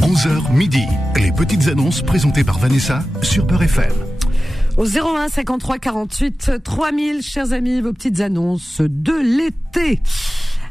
11h midi. Les petites annonces présentées par Vanessa sur Peur FM. Au 01 53 48 3000, chers amis, vos petites annonces de l'été.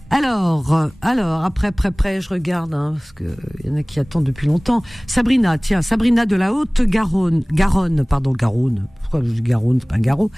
Alors, euh, alors, après, après, après, je regarde, hein, parce que il y en a qui attendent depuis longtemps. Sabrina, tiens, Sabrina de la Haute-Garonne, Garonne, pardon, Garonne. Pourquoi je dis Garonne, c'est pas un garrot?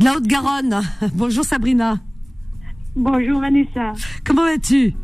De la Haute-Garonne. Bonjour Sabrina. Bonjour Vanessa. Comment vas-tu?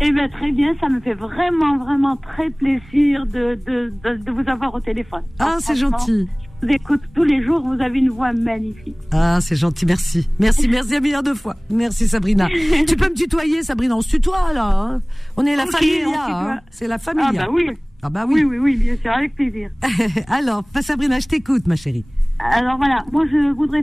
Eh bien, très bien, ça me fait vraiment, vraiment très plaisir de, de, de, de vous avoir au téléphone. Ah, c'est gentil. Vous écoute tous les jours, vous avez une voix magnifique. Ah, c'est gentil, merci. Merci, merci un milliard de fois. Merci Sabrina. tu peux me tutoyer, Sabrina, on se tutoie là. hein on est la famille, hein. c'est la famille. Ah, bah oui. Ah bah Oui, oui. oui, oui, bien sûr, avec plaisir. Alors, bah, Sabrina, je t'écoute, ma chérie. Alors voilà, moi je voudrais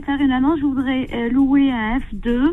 faire une annonce, je voudrais euh, louer un F2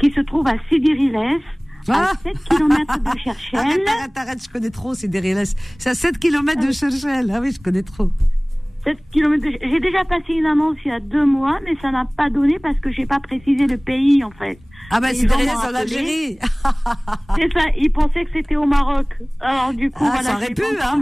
qui se trouve à Sidi-Riles, Ah. à 7 km de Cherchel. Arrête, arrête, arrête, je connais trop, c'est des. C'est à 7 km de Cherchel. Ah oui, je connais trop. 7 km de... J'ai déjà passé une annonce il y a deux mois, mais ça n'a pas donné parce que j'ai pas précisé le pays en fait. Ah Les c'est m'ont en. Algérie. C'est ça, ils pensaient que c'était au Maroc. Alors du coup, Ah, voilà, ça aurait pu, hein.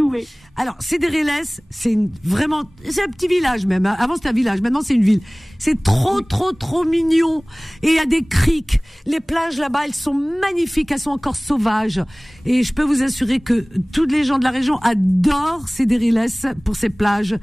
Alors, Cédérélès, c'est vraiment, c'est un petit village même. hein. Avant c'était un village, maintenant c'est une ville. C'est trop, trop, trop mignon. Et il y a des criques. Les plages là-bas, elles sont magnifiques, elles sont encore sauvages. Et je peux vous assurer que tous les gens de la région adorent Cédérélès pour ces plages.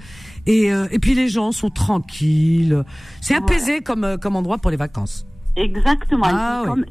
Et, euh, et puis les gens sont tranquilles. C'est apaisé comme, euh, comme endroit pour les vacances. Exactement. Ah, Et oui. comme-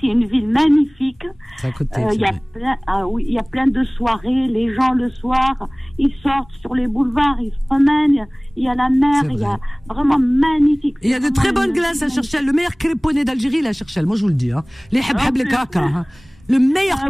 c'est une ville magnifique. Euh, c'est Il y a vrai. plein, ah oui, il y a plein de soirées. Les gens le soir, ils sortent sur les boulevards, ils se promènent. Il y a la mer, il y a vraiment magnifique. Il y a de très bonnes glaces à Cherchel. Le meilleur créponné d'Algérie, la Cherchel. Moi, je vous le dis. Hein. Les habhab les caca. hein. Le meilleur Ah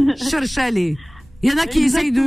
Cherchel. Il y en a qui essayent de,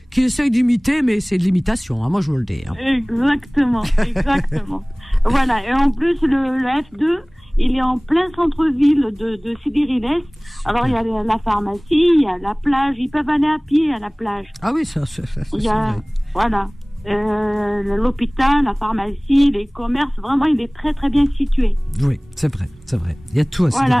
qui essayent d'imiter, mais c'est de l'imitation. Hein. Moi, je vous le dis. hein. Exactement, exactement. Voilà. Et en plus, le, le F2, il est en plein centre-ville de, de Sidi-Riles. Alors, il y a la- pharmacie, il y a la plage. Ils peuvent aller à pied à la plage. Ah oui, ça, ça, ça, ça, Il c'est y a, vrai. voilà, euh, l'hôpital, la pharmacie, les commerces. Vraiment, il est très, très bien situé. Oui, c'est vrai, c'est vrai. Il y a tout à Voilà.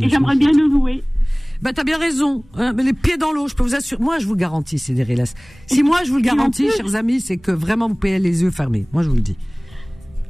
Et j'aimerais bien le louer. Bah, t'as bien raison. hein, mais les pieds dans l'eau, je peux vous assurer. Moi, je vous garantis, Cédérélès. Si moi, je vous le garantis, chers amis, c'est que vraiment, vous payez les yeux fermés. Moi, je vous le dis.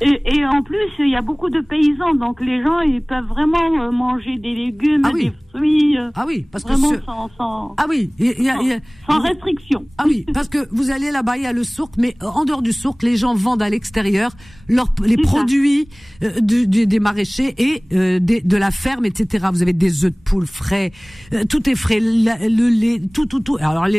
Et, et en plus, il y a beaucoup de paysans, donc les gens, ils peuvent vraiment euh, manger des légumes, Ah oui. des fruits, euh, Ah oui, parce que vraiment ce- sans, sans, Ah oui, y a- y a- y a- sans restriction. Ah oui, parce que vous allez là-bas, il y a le souk, mais euh, en dehors du souk, les gens vendent à l'extérieur leurs les produits euh, du- du- des maraîchers et euh, des- de la ferme, etc. Vous avez des œufs de poule frais, euh, tout est frais, la- le lait, tout, tout, tout. Alors les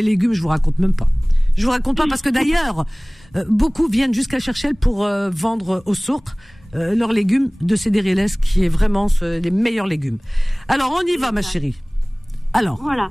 légumes, je vous raconte même pas. Je vous raconte pas parce que d'ailleurs, beaucoup viennent jusqu'à Cherchel pour euh, vendre au souk. euh, leurs légumes de Cédérélès, qui est vraiment ce- les meilleurs légumes. Alors, on y va, ma chérie. Alors, Voilà.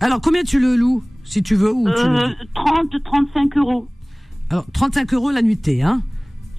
alors combien tu le loues, si tu veux, ou tu le Euh, 30, 35 euros. alors, 35 euros la nuitée, hein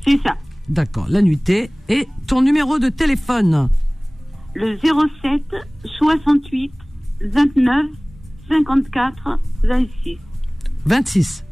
C'est ça. D'accord, la nuitée. Et ton numéro de téléphone Le 07 68 29 54 26. 26.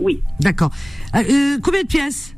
Oui. D'accord. Euh, euh, combien de pièces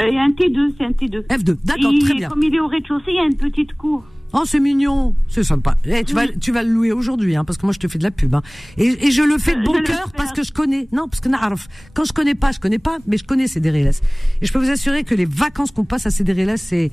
Euh, Il y a un T2, c'est un T2. F2. D'accord, très bien. Comme il est au rez-de-chaussée, il y a une petite cour. Oh, c'est mignon. C'est sympa. Eh, tu, vas, tu vas le louer aujourd'hui, hein, parce que moi, je te fais de la pub. Hein. Et, et je le fais de Euh, bon cœur parce que je connais. Non, parce que quand je connais pas, je connais pas, mais je connais Cédérélès. Et je peux vous assurer que les vacances qu'on passe à Cédérélès, c'est,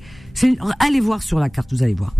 allez voir sur la carte, vous allez voir.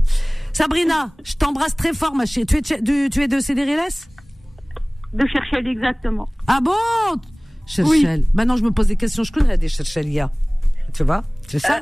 Sabrina, je t'embrasse très fort, ma chérie. Tu es, de- tu, tu es de Cédérélès De chercher exactement. Ah bon Cherchel. Maintenant, je me pose des questions. Je connais des Cherchelia. Tu vois C'est ça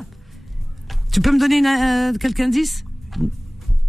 Tu peux me donner une, euh, quelques indices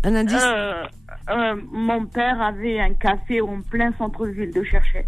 Un indice Euh, euh, mon père avait un café en plein centre-ville de Cherchel.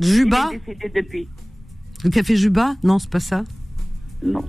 Juba Il est décédé depuis. Le café Juba Non, c'est pas ça. Non.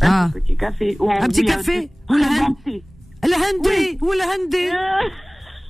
Ah. Un petit café. on- Un petit café Ou le très hand- bon thé. Le Handé Ou le Handé Euh,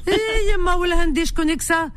Eh, je connais que ça.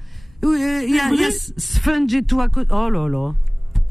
Oui, euh, Il y a, il y a Sponge et tout à côté. Oh là là.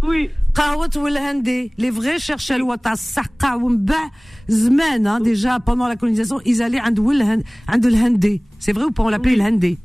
Oui. قهوة والهندي les vrais cherchaient le تاع السقة ومن بعد زمان hein, déjà pendant la colonisation ils allaient عند والهن عند الهندي c'est vrai ou pas on l'appelait le Handé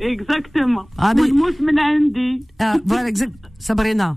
Exactement. Ah, mais- والموس من عندي. Ah, voilà, exact. Sabrina.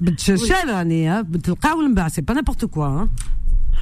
بتشرشل راني ها بتلقاو من بعد c'est pas n'importe quoi hein.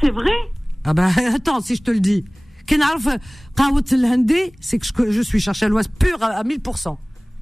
C'est vrai Ah bah attends si je te le dis. كي نعرف قهوة الهندي c'est que je, je suis chercheloise pure à, à 1000%.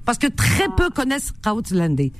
Parce que très peu connaissent قهوة الهندي.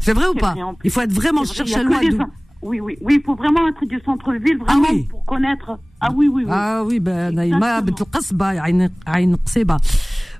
C'est vrai ou C'est pas vrai, en plus. Il faut être vraiment C'est vrai, il y a cherchelois. que des- d'où- Oui, oui, oui, il faut vraiment être du centre-ville, vraiment, oui. pour connaître. Ah oui, oui, oui. Ah oui, ben Naïma, Exactement. بنت القصبة عين عين قصيبة.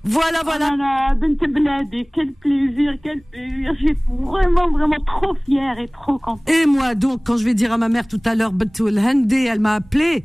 Voilà, voilà. Oh là là, Bent Bled, quel plaisir, quel plaisir. Je suis vraiment, vraiment trop fière et trop contente. Et moi, donc, quand je vais dire à ma mère tout à l'heure, Betou el Handé, elle m'a appelé.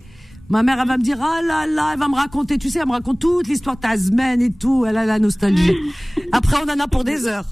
Ma mère, elle va me dire, ah là là, elle va me raconter, tu sais, elle me raconte toute l'histoire de ta semaine et tout, elle a la nostalgie. Après, on en a pour des heures.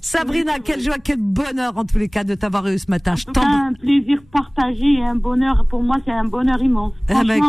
Sabrina, quelle joie, quel bonheur en tous les cas de t'avoir eu ce matin. Je En tout cas, un plaisir partagé et un bonheur. Pour moi, c'est un bonheur immense. Eh ben,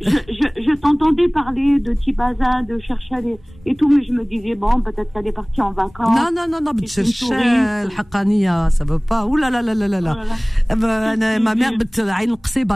je, t'entendais parler de Tibaza, de Cherchel et, tout, mais je me disais, bon, peut-être qu'elle est partie en vacances. Non, non, non, non, Cherchel, Hakania, ça veut pas. Ouh là là là là là là. Oh eh ben, ma mère,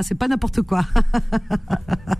c'est pas n'importe quoi.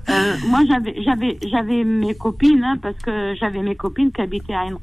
Euh, moi, j'avais mes copines, hein, parce que j'avais mes copines qui habitaient à Ain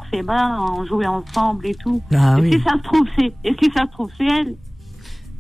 on jouait ensemble et tout. Ah, et, oui. si ça se trouve, et si ça se trouve, c'est elle.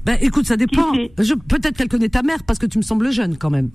Ben écoute, ça dépend. Peut-être qu'elle connaît ta mère, parce que tu me sembles jeune quand même.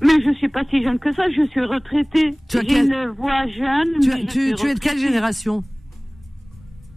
Mais je suis pas si jeune que ça, je suis retraitée. Tu as J'ai quel- une voix jeune. Tu, mais je tu, suis tu es de quelle génération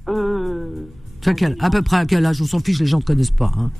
Euh, Tu as quel, à peu près à quel âge On s'en fiche, les gens ne te connaissent pas. Hein.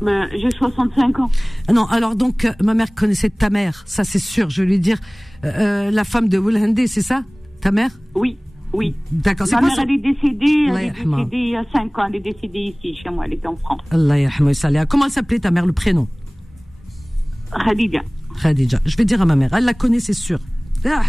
ben, j'ai 65 ans. Ah Non, alors donc, euh, ma mère connaissait ta mère, ça c'est sûr. Je vais lui dire, euh, la femme de Woolhandé, c'est ça Ta mère? Oui, oui. D'accord, c'est Ma mère, son... elle est décédée, elle est décédée il y a 5 ans, elle est décédée ici, chez moi, elle était en France. Allah. Comment elle s'appelait ta mère, le prénom? Khadija. Khadija. Je vais dire à ma mère, elle la connaît, c'est sûr. Ah.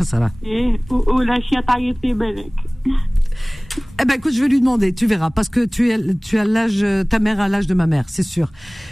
Eh ben écoute, je vais lui demander, tu verras, parce que tu es, tu as l'âge, ta mère a l'âge de ma mère, c'est sûr.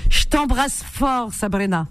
Je t'embrasse fort, Sabrina.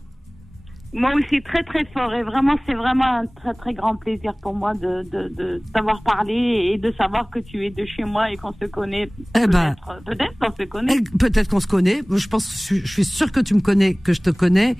Moi aussi, très très fort. Et vraiment, c'est vraiment un très très grand plaisir pour moi de, de, de t'avoir parlé et de savoir que tu es de chez moi et qu'on se connaît. Eh ben. Peut-être peut-être qu'on se connaît. Peut-être qu'on se connaît. Je pense, je suis sûre que tu me connais, que je te connais,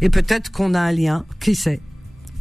et peut-être qu'on a un lien. Qui sait?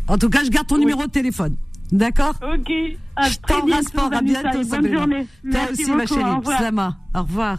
En tout cas, je garde ton Oui. numéro de téléphone. D'accord? Ok. À Je t'embrasse fort. À bientôt, Bonne journée. Toi Merci aussi, ma beaucoup, chérie. Au. Slama. Au revoir.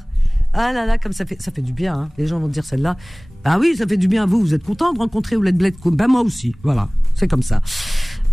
Ah là là, comme ça fait, ça fait du bien. Hein. Les gens vont dire celle-là. Ah oui, ça fait du bien à vous. Vous êtes content de rencontrer Ouled Bled Koum Ben moi aussi. Voilà, c'est comme ça.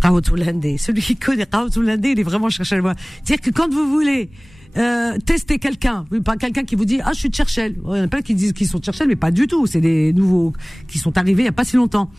Raoult. Celui qui connaît Raoult il est vraiment cherché à moi. C'est-à-dire que quand vous voulez euh, tester quelqu'un, pas quelqu'un qui vous dit ah je suis de Cherchel. Il y en a plein qui disent qu'ils sont de Cherchel, mais pas du tout. C'est des nouveaux qui sont arrivés il y a pas si longtemps.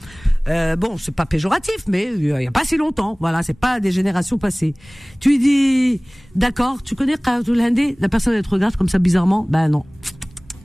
Euh, bon, c'est pas péjoratif, mais euh, il y a pas si longtemps. Voilà, c'est pas des générations passées. Tu lui dis d'accord, tu connais Oulandé La personne elle te regarde comme ça bizarrement? Ben non,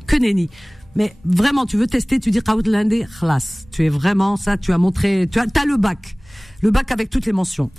que nenni. Mais vraiment, tu veux tester, tu dis khlas. Tu es vraiment ça. Tu as montré, tu as, t'as le bac le bac avec toutes les mentions.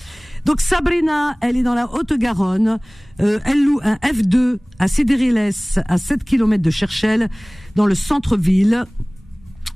Donc Sabrina, elle est dans la Haute-Garonne. Euh, elle loue un F2 à Cédérilès, à 7 km de Cherchel, dans le centre-ville.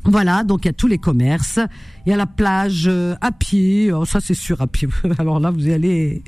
Voilà, donc il y a tous les commerces. Il y a la plage euh, à pied. Oh, ça c'est sûr à pied. Alors là, vous y allez,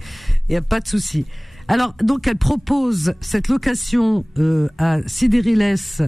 il n'y a pas de souci. Alors donc elle propose cette location euh, à Cédérilès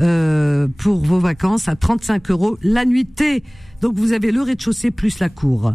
euh, pour vos vacances à 35 euros la nuitée. Donc vous avez le rez-de-chaussée plus la cour.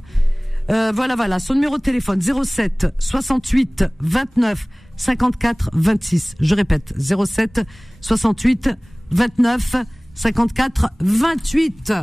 Euh, voilà, voilà. Son numéro de téléphone 07 68 29 54 26. Je répète 07 68 29 54 28.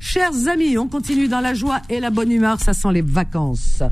Chers amis, on continue dans la joie et la bonne humeur. Ça sent les vacances.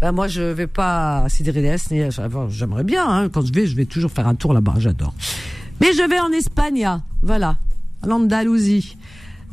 Ben moi, je vais pas à enfin, J'aimerais bien. Hein, quand je vais, je vais toujours faire un tour là-bas. J'adore. Mais je vais en Espagne. Voilà, l'Andalousie.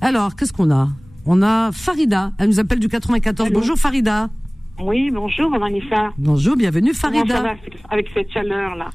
Alors, qu'est-ce qu'on a? On a Farida. Elle nous appelle du 94. Allô Bonjour Farida. Oui, bonjour Vanessa. Bonjour, bienvenue Comment ça Farida. va avec- cette chaleur-là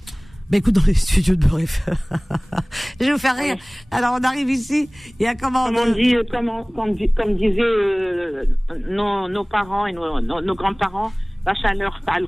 Ben écoute, dans les studios de je vais vous faire rire. Alors, on arrive ici, il y a comment Comme on dit, euh, comme, on- comme, di- comme disaient euh, nos, nos parents et nos, nos, nos grands-parents, la chaleur, elle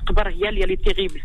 terrible.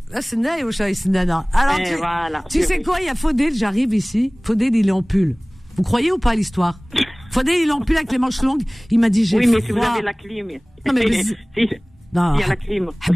Alors, Eh, tu, voilà, tu sais oui. quoi Il y a Faudel, j'arrive ici. Faudel, il est en pull. Vous croyez ou pas à l'histoire? Faudel, il est en pull avec les manches longues. Il m'a dit, j'ai Oui, mais si vous avez la clim. Non, mais- si, Non, il y a la clim. Ah,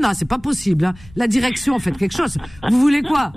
non, c'est pas possible. hein. La direction, faites quelque chose. Vous voulez quoi?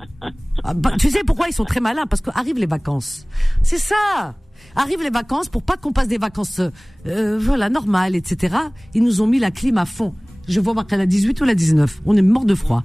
Ah, bah, Tu sais pourquoi ils sont très malins? Parce qu'arrivent les vacances. C'est ça. Arrivent les vacances pour pas qu'on passe des vacances, euh, voilà, normales, etc. Ils nous ont mis la clim à fond. Je vois qu'elle a 18 ou la 19. On est mort de froid.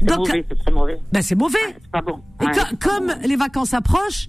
C'est mauvais, c'est très mauvais. ben c'est mauvais. C'est pas bon. Et Ouais, pas comme bon. les vacances approchent,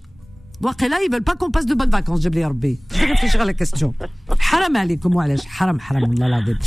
là, ils veulent pas qu'on passe de bonnes vacances, Jabli Rabbi. Je vais réfléchir à la question. Haram alaykoum wa. Haram, haram, wallah l'azim.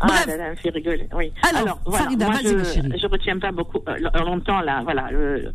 Ah, Bref. là, là, me fait rigoler. Oui. Alors, voilà, Farida, moi, vas-y, ma chérie. je, je retiens pas beaucoup euh, longtemps là, voilà. euh,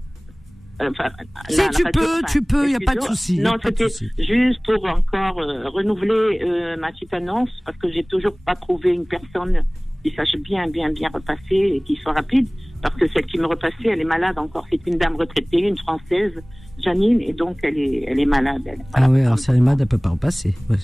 euh, enfin, Si la- la tu radio, peux, enfin, tu peux, y a pas de souci, Non, c'était juste pour encore euh, renouveler euh, ma petite annonce parce que j'ai toujours pas trouvé une personne qui sache bien, bien, bien repasser et qui soit rapide. Parce que celle qui me repassait, elle est malade encore. C'est une dame retraitée, une française Janine, et donc elle est, elle est malade. Elle, Ah oui, alors si elle est malade, elle peut pas repasser. Ouais.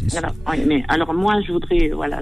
Ouais, mais alors moi, je voudrais, voilà,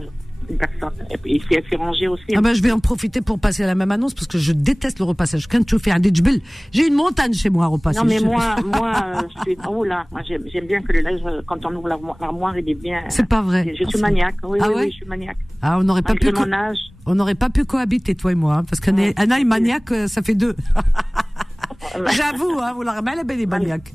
une personne. Et puis, si elle s'est rangée aussi. Ah ben, je vais en profiter pour passer la même annonce parce que je déteste le repassage. Quand tu fais un djbel, j'ai une montagne chez moi à repasser. non, mais moi, moi, euh, je suis. Oh là, j'aime bien que le linge, euh, quand on ouvre l'armoire, il est bien. C'est pas vrai. Je suis maniaque. Oui, Ah oui, ouais oui, je suis maniaque. Ah, on n'aurait pas pu. Mon âge. On n'aurait pas pu cohabiter, toi et moi, hein, parce qu'Anna est maniaque, euh, ça fait deux. J'avoue, hein, vous l'aurez mal, elle est maniaque.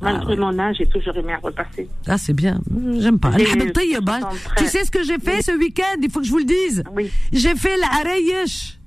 Malgré mon âge, j'ai toujours aimé à repasser. Ah, c'est bien. J'aime pas. Hein. 73. Tu sais ce que j'ai fait ce week-end? Il faut que je vous le dise. Oui. J'ai fait l'arayesh.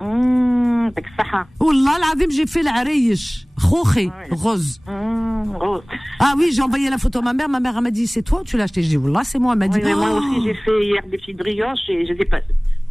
Avec Saha. Wallah, l'azim, j'ai fait l'arayesh. Khouchi, rose. Hum, rose. Ah oui, j'ai envoyé la photo à ma mère. Ma mère, m'a dit, c'est toi ou tu l'as acheté Je dis, Wallah, c'est moi. Elle m'a dit, Oui, mais moi Oh. aussi, j'ai fait hier des petites brioches et je les ai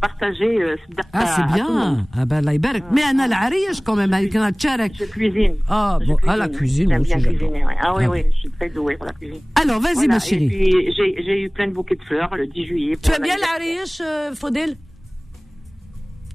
partager cette euh, Ah, c'est bien. Ah ben, là, ah, Mais Anna l'Ariège, quand même, avec un tcharak. Je cuisine. Ah, bon, à la cuisine. J'aime bien cuisiner, ouais. Ah oui, ah oui, je suis très douée pour la cuisine. Alors, vas-y, ma chérie. J'ai eu plein de bouquets de fleurs le 10 juillet. Tu aimes bien l'Ariège, euh, Faudel?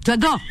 Tu adores?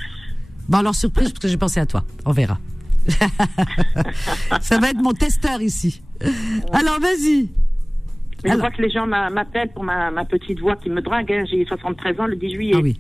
Bon, alors, surprise, parce que j'ai pensé à toi. On verra. Ça va être mon testeur ici. Alors, vas-y. Mais je Alors- vois que les gens m'a- m'appellent pour ma, ma petite voix qui me drague. hein. J'ai 73 ans le 10 juillet. Ah oui.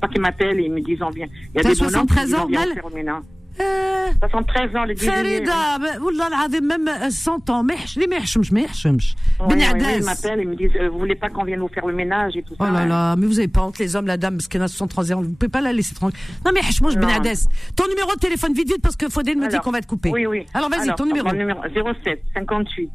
Pas qu'ils m'appellent et ils me disent en bien. Il y a T'as des bonhommes 73 qui disent ans, en bien Mel faire au ménage. Euh, 73 ans le 10 juillet. Farida, ben, والله العظيم même euh, 100 ans, ما يحش- ليه ما يحشمش ما يحشمش Oui, بني oui, oui, عداس. ils m'appellent et me disent euh, Vous voulez pas qu'on vienne vous faire le ménage et tout Oh ça là hein. là, mais vous avez pas honte, les hommes, la dame, parce qu'elle a 63 ans, vous pouvez pas la laisser tranquille. Non, mais يحشموش بني Non. عداس. Ton numéro de téléphone, vite, vite, parce que Faudel me dit Alors, qu'on va te couper. Oui, oui. Alors, vas-y, Alors, ton numéro. Mon numéro 07 58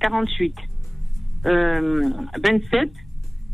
48 euh, 27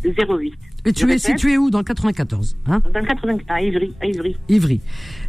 08. Et tu Je es répète. situé où Dans le 94, hein Dans le 80, à Ivry, à Ivry. Ivry.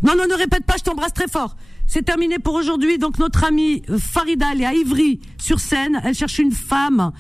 Non, non, ne répète pas, je t'embrasse très fort. C'est terminé pour aujourd'hui. Donc, notre amie Farida, elle est à Ivry, sur scène. Elle cherche une femme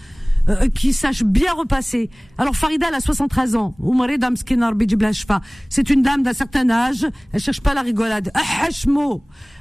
euh, qui sache bien repasser. Alors, Farida, elle a 73 ans. C'est une dame d'un certain âge. Elle cherche pas la rigolade.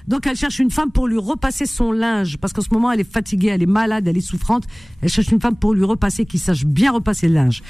Donc, elle cherche une femme pour lui repasser son linge. Parce qu'en ce moment, elle est fatiguée, elle est malade, elle est souffrante. Elle cherche une femme pour lui repasser, qui sache bien repasser le linge.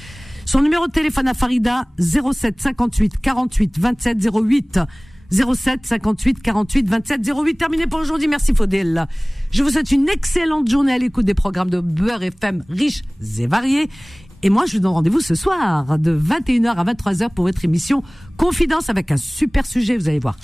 Son numéro de téléphone à Farida, 07 58 48 27 08. 07 58 48 27 08. Terminé pour aujourd'hui. Merci Faudel. Je vous souhaite une excellente journée à l'écoute des programmes de Beurre FM riches et variés. Et moi, je vous donne rendez-vous ce soir de 21h à 23h pour votre émission Confidence avec un super sujet, vous allez voir.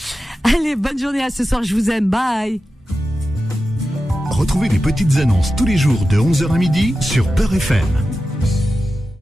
Allez, bonne journée à ce soir. Je vous aime. Bye. Retrouvez les petites annonces tous les jours de 11h à midi sur Peur FM.